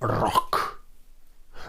Рок.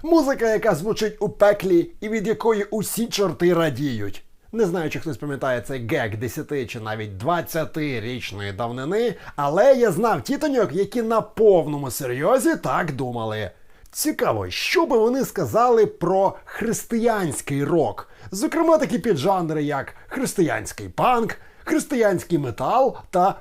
Музика, яка звучить у пеклі і від якої усі чорти радіють. Не знаю, чи хтось пам'ятає цей гек 10 чи навіть 20-річної давнини, але я знав тітоньок, які на повному серйозі так думали. Цікаво, що би вони сказали про християнський рок, зокрема такі піджанри, як християнський панк, християнський метал та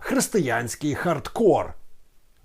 християнський хардкор.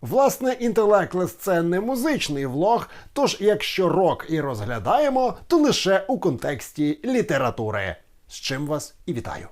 Власне, інтелектлес це не музичний влог, тож якщо рок і розглядаємо, то лише у контексті літератури. З чим вас і вітаю.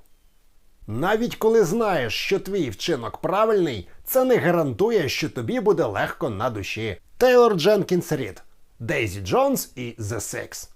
Навіть коли знаєш, що твій вчинок правильний, це не гарантує, що тобі буде легко на душі. Тейлор Дженкінс Рід, Дейзі Джонс і The Six.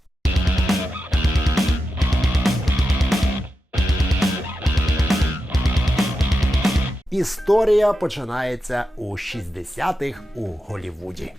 Історія починається у 60-х у Голівуді.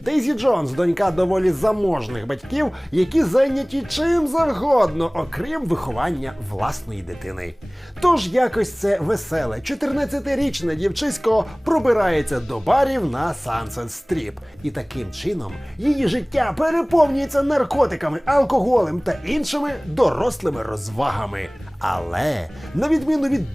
Дейзі Джонс, донька доволі заможних батьків, які зайняті чим завгодно, окрім виховання власної дитини. Тож якось це веселе, 14-річне дівчисько пробирається до барів на Sunset Strip. І таким чином її життя переповнюється наркотиками, алкоголем та іншими дорослими розвагами. Але на відміну від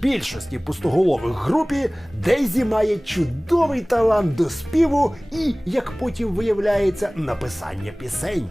більшості пустоголових групі, Дейзі має чудовий талант до співу і, як потім виявляється, написання пісень.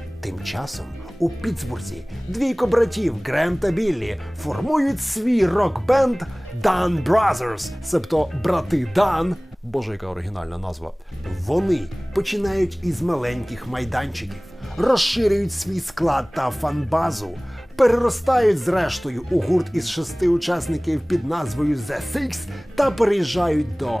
Тим часом у Пітсбурзі двійко братів Грем та Біллі формують свій рок-бенд Дан Brothers, себто брати Дан. Боже, яка оригінальна назва. Вони починають із маленьких майданчиків, розширюють свій склад та фанбазу, переростають зрештою у гурт із шести учасників під назвою The Six та переїжджають до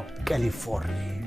Каліфорнії.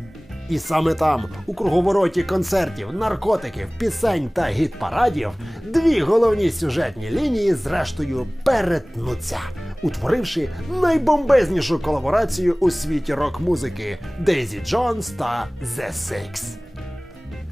І саме там, у круговороті концертів, наркотиків, пісень та гіт-парадів, дві головні сюжетні лінії зрештою перетнуться, утворивши найбомбезнішу колаборацію у світі рок-музики Дейзі Джонс та The Six.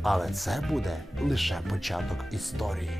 Але це буде лише початок історії.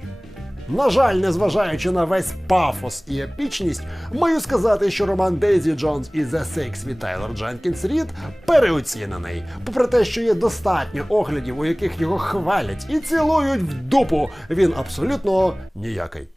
На жаль, незважаючи на весь пафос і епічність, маю сказати, що роман Дейзі Джонс і The Six від Тайлор Дженкінс Рід переоцінений. Попри те, що є достатньо оглядів, у яких його хвалять і цілують в дупу, він абсолютно ніякий.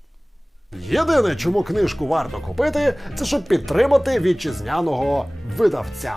Єдине, чому книжку варто купити, це щоб підтримати вітчизняного видавця.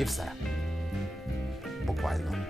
І все. Буквально.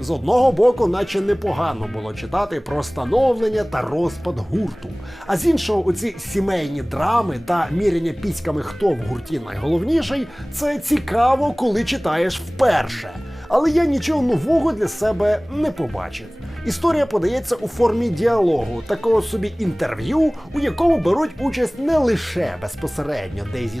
З одного боку, наче непогано було читати про становлення та розпад гурту. А з іншого, оці сімейні драми та міряння піськами, хто в гурті найголовніший, це цікаво, коли читаєш вперше. Але я нічого нового для себе не побачив. Історія подається у формі діалогу, такого собі інтерв'ю, у якому беруть участь не лише безпосередньо Дейзі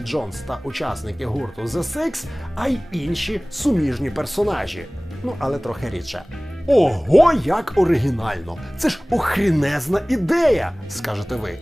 Джонс та учасники гурту The Six, а й інші суміжні персонажі ну але трохи рідше. Ого, як оригінально! Це ж охрінезна ідея, скажете ви.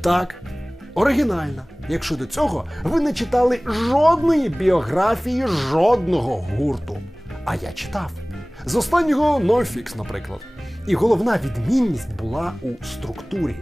Так, оригінальна. Якщо до цього ви не читали жодної біографії жодного гурту. А я читав. З останнього NoFX, наприклад. І головна відмінність була у структурі.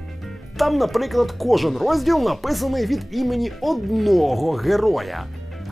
Там, наприклад, кожен розділ написаний від імені одного героя.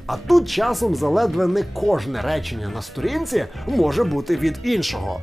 А тут часом заледве не кожне речення на сторінці може бути від іншого.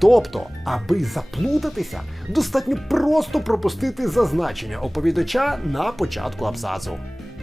Тобто, аби заплутатися, достатньо просто пропустити зазначення оповідача на початку абзацу.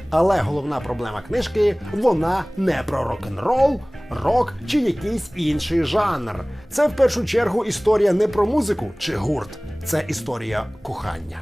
Але головна проблема книжки вона не про рок-н-рол, рок чи якийсь інший жанр. Це в першу чергу історія не про музику чи гурт, це історія кохання.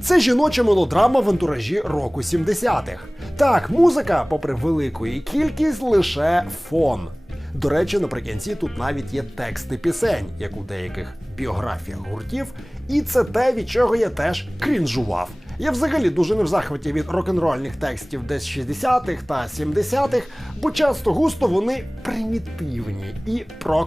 Це жіноча мелодрама в антуражі року 70-х. Так, музика, попри велику її кількість, лише фон. До речі, наприкінці тут навіть є тексти пісень, як у деяких біографіях гуртів, і це те, від чого я теж крінжував. Я взагалі дуже не в захваті від рок-н-рольних текстів десь 60-х та 70-х, бо часто густо вони примітивні і про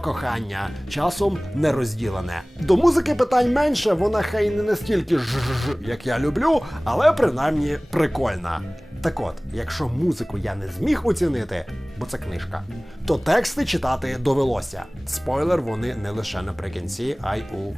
кохання, часом не розділене. До музики питань менше, вона хай не настільки ж, як я люблю, але принаймні прикольна. Так от, якщо музику я не зміг оцінити, бо це книжка, то тексти читати довелося. Спойлер, вони не лише наприкінці, а й у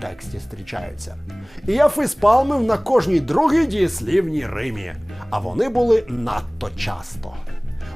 тексті зустрічаються. І я фейспалмив на кожній другій дієслівній римі, а вони були надто часто.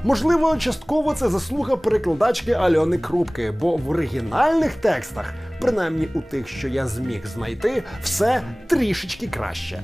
Можливо, частково це заслуга перекладачки Альони Крупки, бо в оригінальних текстах, принаймні у тих, що я зміг знайти, все трішечки краще.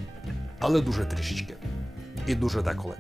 Але дуже трішечки. І дуже деколи.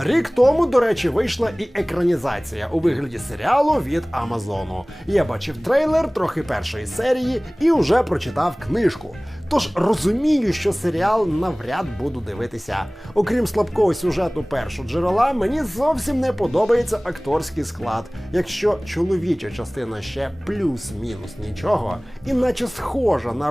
Рік тому, до речі, вийшла і екранізація у вигляді серіалу від Амазону. Я бачив трейлер трохи першої серії і вже прочитав книжку. Тож розумію, що серіал навряд буду дивитися. Окрім слабкого сюжету першого джерела, мені зовсім не подобається акторський склад. Якщо чоловіча частина ще плюс-мінус нічого, іначе схожа на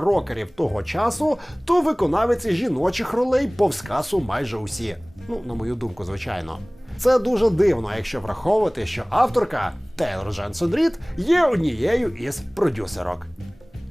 рокерів того часу, то виконавиці жіночих ролей повскасу майже усі. Ну, на мою думку, звичайно. Це дуже дивно, якщо враховувати, що авторка Тейлор Дженсон Рід є однією із продюсерок.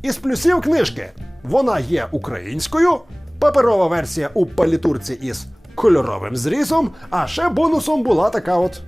Із плюсів книжки вона є українською, паперова версія у палітурці із кольоровим зрізом, а ще бонусом була така от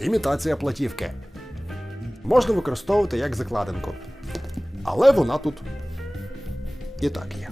імітація платівки. Можна використовувати як закладинку. Але вона тут і так є.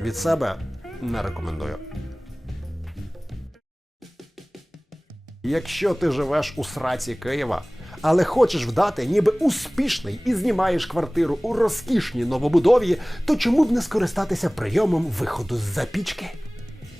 Від себе не рекомендую. Якщо ти живеш у сраці Києва, але хочеш вдати, ніби успішний і знімаєш квартиру у розкішній новобудові, то чому б не скористатися прийомом виходу з запічки?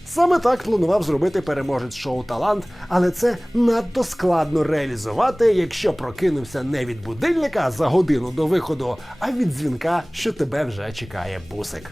Саме так планував зробити переможець шоу Талант, але це надто складно реалізувати, якщо прокинувся не від будильника за годину до виходу, а від дзвінка, що тебе вже чекає бусик.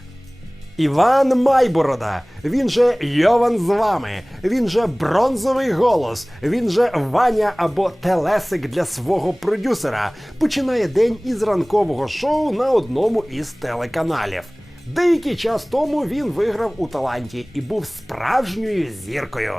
Іван Майборода, він же Йован з вами, він же бронзовий голос, він же Ваня або Телесик для свого продюсера. Починає день із ранкового шоу на одному із телеканалів. Деякий час тому він виграв у таланті і був справжньою зіркою.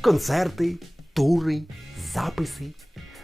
Концерти, тури, записи.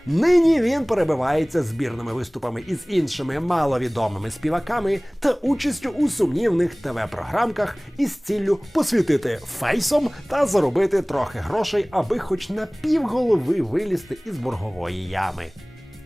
Нині він перебивається збірними виступами із іншими маловідомими співаками та участю у сумнівних ТВ-програмках із ціллю посвітити фейсом та заробити трохи грошей, аби хоч на півголови вилізти із боргової ями.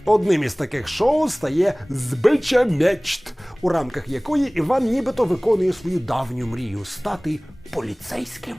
Одним із таких шоу стає Збича мечт, у рамках якої Іван нібито виконує свою давню мрію стати поліцейським.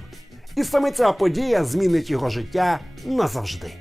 І саме ця подія змінить його життя назавжди.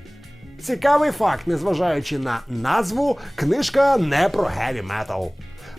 Цікавий факт, незважаючи на назву, книжка не про геві метал.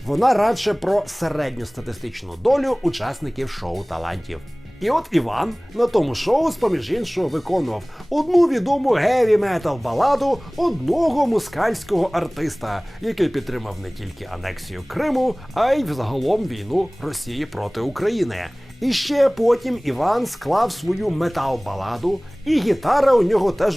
Вона радше про середньостатистичну долю учасників шоу талантів. І от Іван на тому шоу, з поміж іншого, виконував одну відому геві метал баладу одного мускальського артиста, який підтримав не тільки анексію Криму, а й взагалом війну Росії проти України. І ще потім Іван склав свою метал-баладу, і гітара у нього теж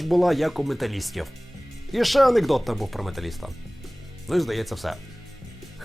була як у металістів. І ще анекдот там був про металіста. Ну і здається, все.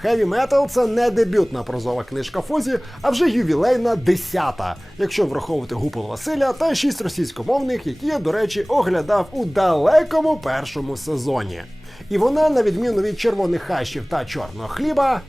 Heavy Metal – це не дебютна прозова книжка Фозі, а вже ювілейна десята, якщо враховувати Гупол Василя та шість російськомовних, які я, до речі, оглядав у далекому першому сезоні. І вона, на відміну від червоних хащів та чорного хліба,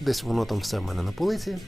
десь воно там все в мене на полиці.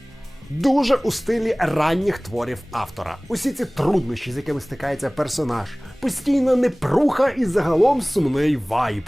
Дуже у стилі ранніх творів автора. Усі ці труднощі, з якими стикається персонаж, постійна непруха і загалом сумний вайб.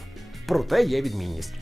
Проте є відмінність.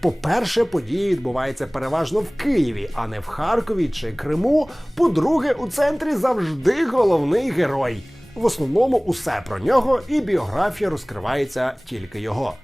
По-перше, події відбуваються переважно в Києві, а не в Харкові чи Криму. По-друге, у центрі завжди головний герой. В основному усе про нього, і біографія розкривається тільки його.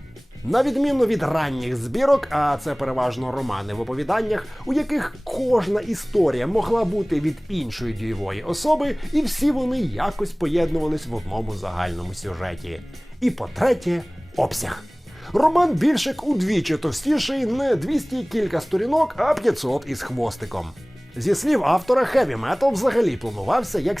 На відміну від ранніх збірок, а це переважно романи в оповіданнях, у яких кожна історія могла бути від іншої дієвої особи, і всі вони якось поєднувались в одному загальному сюжеті. І по-третє, обсяг. Роман більшик удвічі товстіший, не 200 кілька сторінок, а 500 із хвостиком. Зі слів автора, Heavy Metal взагалі планувався як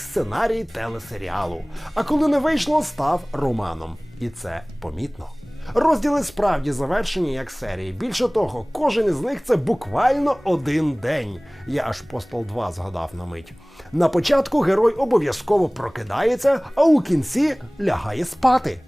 сценарій телесеріалу. А коли не вийшло, став романом. І це помітно. Розділи справді завершені як серії. Більше того, кожен із них це буквально один день. Я аж Постал 2 згадав на мить. На початку герой обов'язково прокидається, а у кінці лягає спати.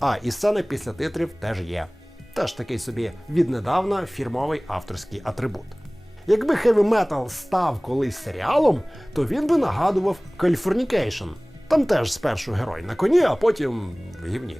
А, і сцени після титрів теж є. Теж такий собі віднедавна фірмовий авторський атрибут. Якби Heavy Metal став колись серіалом, то він би нагадував Californication. Там теж спершу герой на коні, а потім в гівні.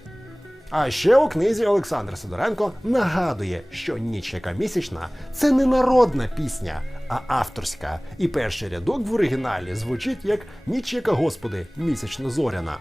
А ще у книзі Олександр Сидоренко нагадує, що ніч яка місячна це не народна пісня, а авторська. І перший рядок в оригіналі звучить як ніч яка господи, місячно зоряна.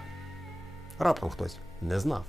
Раптом хтось не знав.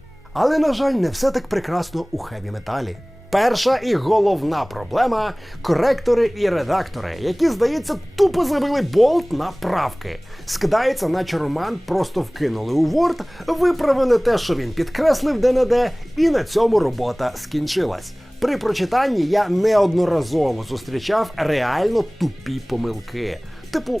Але, на жаль, не все так прекрасно у хеві металі. Перша і головна проблема коректори і редактори, які, здається, тупо забили болт на правки. Скидається, наче роман просто вкинули у Word, виправили те, що він підкреслив де-не-де, і на цьому робота скінчилась. При прочитанні я неодноразово зустрічав реально тупі помилки. Типу,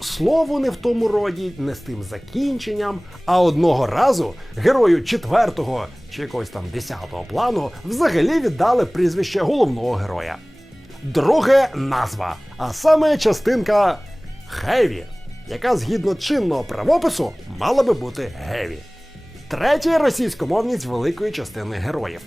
слово не в тому роді, не з тим закінченням. А одного разу герою четвертого чи якогось там десятого плану взагалі віддали прізвище головного героя. Друге назва, а саме частинка Хеві, яка згідно чинного правопису мала би бути Геві. Третє російськомовність великої частини героїв.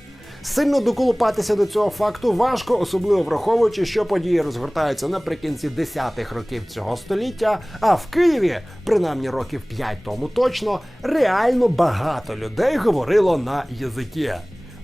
Сильно доколупатися до цього факту важко, особливо враховуючи, що події розгортаються наприкінці 10-х років цього століття. А в Києві, принаймні років 5 тому точно, реально багато людей говорило на язикі.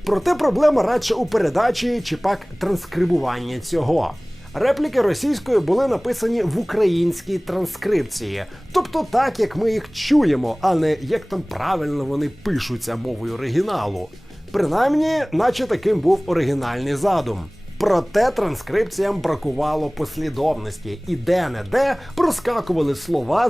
Проте проблема радше у передачі чи пак транскрибуванні цього. Репліки російською були написані в українській транскрипції, тобто так, як ми їх чуємо, а не як там правильно вони пишуться мовою оригіналу. Принаймні, наче таким був оригінальний задум. Проте транскрипціям бракувало послідовності, і де-не-де проскакували слова,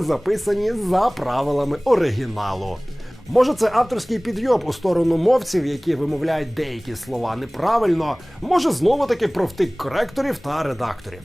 записані за правилами оригіналу. Може, це авторський підйоб у сторону мовців, які вимовляють деякі слова неправильно, може знову таки про втик коректорів та редакторів.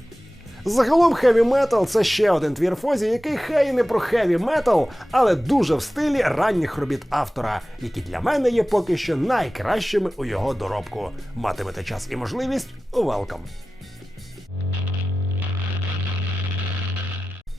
Загалом хеві метал це ще один твір Фозі, який хай і не про хеві метал, але дуже в стилі ранніх робіт автора, які для мене є поки що найкращими у його доробку. Матимете час і можливість welcome!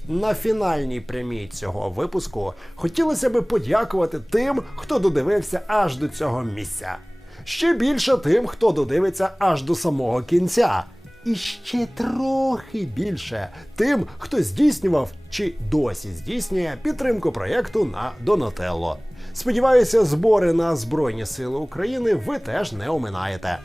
На фінальній прямій цього випуску хотілося би подякувати тим, хто додивився аж до цього місця. Ще більше тим, хто додивиться аж до самого кінця. І ще трохи більше тим, хто здійснював чи досі здійснює підтримку проєкту на Донателло. Сподіваюся, збори на Збройні Сили України ви теж не оминаєте.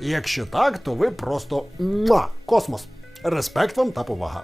Якщо так, то ви просто муа, космос. Респект вам та повага.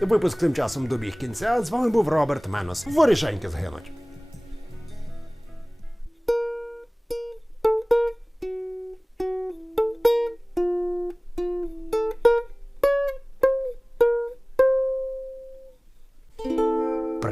Випуск тим часом добіг кінця. З вами був Роберт Менос. Ворішеньки згинуть.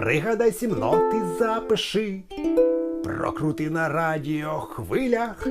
Пригадай сімноти, запиши, прокрути на радіо хвилях,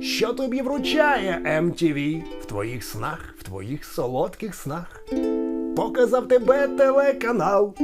що тобі вручає MTV в твоїх снах, в твоїх солодких снах. Показав тебе телеканал.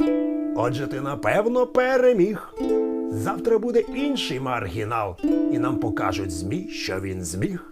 Отже, ти напевно переміг. Завтра буде інший маргінал, і нам покажуть ЗМІ, що він зміг.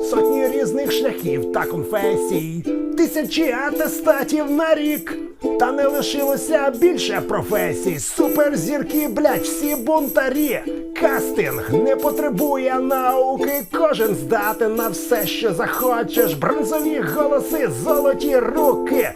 Сотні різних шляхів та конфесій, тисячі атестатів на рік. Та не лишилося більше професій. Суперзірки, блять, всі бунтарі. Кастинг не потребує науки. Кожен здатен на все, що захочеш. Бронзові голоси, золоті руки.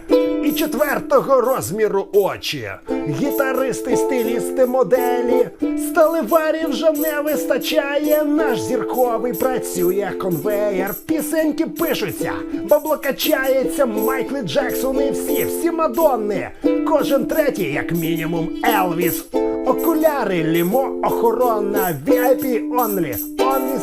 І четвертого розміру очі. Гітаристи, стилісти, моделі. Сталеварів вже не вистачає. Наш зірковий працює конвеєр. Пісеньки пишуться, бабло качається. Майкли Джексони всі, всі Мадонни. Кожен третій, як мінімум, Елвіс. Окуляри, лімо, охорона, VIP only, only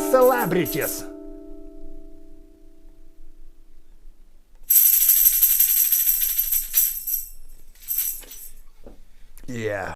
celebrities.